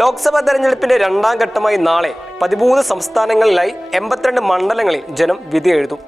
ലോക്സഭാ തെരഞ്ഞെടുപ്പിന്റെ രണ്ടാം ഘട്ടമായി നാളെ പതിമൂന്ന് സംസ്ഥാനങ്ങളിലായി എൺപത്തിരണ്ട് മണ്ഡലങ്ങളിൽ ജനം വിധി എഴുതും.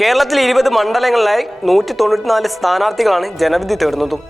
കേരളത്തിൽ ഇരുപത് മണ്ഡലങ്ങളിലായി നൂറ്റി തൊണ്ണൂറ്റിനാല് സ്ഥാനാർത്ഥികളാണ് ജനവിധി തേടുന്നതും.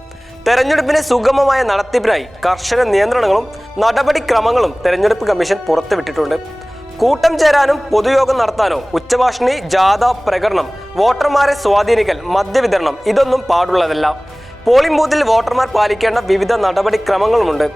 തെരഞ്ഞെടുപ്പിനെ സുഗമമായ നടത്തിപ്പിനായി കർശന നിയന്ത്രണങ്ങളും നടപടിക്രമങ്ങളും തെരഞ്ഞെടുപ്പ് കമ്മീഷൻ പുറത്തുവിട്ടിട്ടുണ്ട്. കൂട്ടം ചേരാനും പൊതുയോഗം നടത്താനോ ഉച്ചഭാഷണി ജാഥ പ്രകടനം വോട്ടർമാരെ സ്വാധീനിക്കൽ മദ്യവിതരണം ഇതൊന്നും പാടുള്ളതല്ല. പോളിംഗ് ബൂത്തിൽ വോട്ടർമാർ പാലിക്കേണ്ട വിവിധ നടപടിക്രമങ്ങളുമുണ്ട്.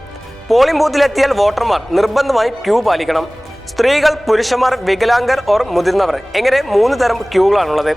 പോളിംഗ് ബൂത്തിലെത്തിയാൽ വോട്ടർമാർ നിർബന്ധമായി ക്യൂ പാലിക്കണം. സ്ത്രീകൾ പുരുഷന്മാർ വികലാംഗർ ഓർ മുതിർന്നവർ എങ്ങനെ മൂന്ന് തരം ക്യൂകളാണുള്ളത്?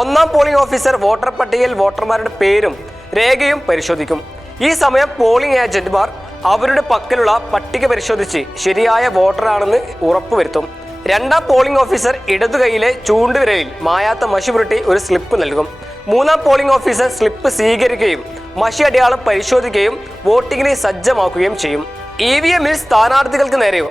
ഒന്നാം പോളിംഗ് ഓഫീസർ വോട്ടർ പട്ടികയിൽ വോട്ടർമാരുടെ പേരും രേഖയും പരിശോധിക്കും. ഈ സമയം പോളിംഗ് ഏജന്റുമാർ അവരുടെ പക്കലുള്ള പട്ടിക പരിശോധിച്ച് ശരിയായ വോട്ടറാണെന്ന് ഉറപ്പുവരുത്തും. രണ്ടാം പോളിംഗ് ഓഫീസർ ഇടതു കൈയിലെ ചൂണ്ടുവിരലിൽ മായാത്ത മഷി പുരട്ടി ഒരു സ്ലിപ്പ് നൽകും. മൂന്നാം പോളിംഗ് ഓഫീസർ സ്ലിപ്പ് സ്വീകരിക്കുകയും മഷി അടയാളം പരിശോധിക്കുകയും വോട്ടിങ്ങിനെ സജ്ജമാക്കുകയും ചെയ്യും. ഇ വി എമ്മിൽ സ്ഥാനാർത്ഥികൾക്ക് നേരെയോ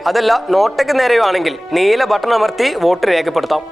അതല്ല നോട്ടയ്ക്ക് നേരെയോ ആണെങ്കിൽ നീല ബട്ടൺ അമർത്തി വോട്ട് രേഖപ്പെടുത്താം.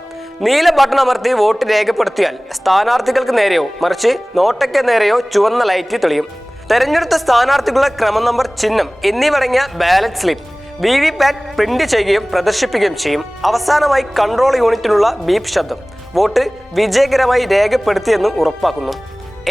നീല ബട്ടൺ അമർത്തി വോട്ട് രേഖപ്പെടുത്തിയാൽ സ്ഥാനാർത്ഥികൾക്ക് നേരെയോ മറിച്ച് നോട്ടയ്ക്ക് നേരെയോ ചുവന്ന ലൈറ്റ് തെളിയും. തെരഞ്ഞെടുത്ത സ്ഥാനാർത്ഥികളുടെ ക്രമം നമ്പർ ചിഹ്നം എന്നിവടങ്ങിയ ballot slip V V PAT print ചെയ്യുകയും പ്രദർശിപ്പിക്കുകയും ചെയ്യും. അവസാനമായി കൺട്രോൾ യൂണിറ്റിലുള്ള ബീപ് ശബ്ദം വോട്ട് വിജയകരമായി രേഖപ്പെടുത്തിയെന്ന് ഉറപ്പാക്കുന്നു.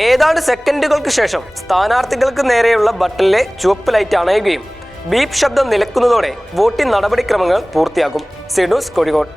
ഏതാണ്ട് സെക്കൻഡുകൾക്ക് ശേഷം സ്ഥാനാർത്ഥികൾക്ക് നേരെയുള്ള ബട്ടണിലെ ചുവപ്പ് ലൈറ്റ് അണയുകയും ബീപ് ശബ്ദം നിലക്കുന്നതോടെ വോട്ടിംഗ് നടപടിക്രമങ്ങൾ പൂർത്തിയാകും. സിഡൂസ് കോഴിക്കോട്.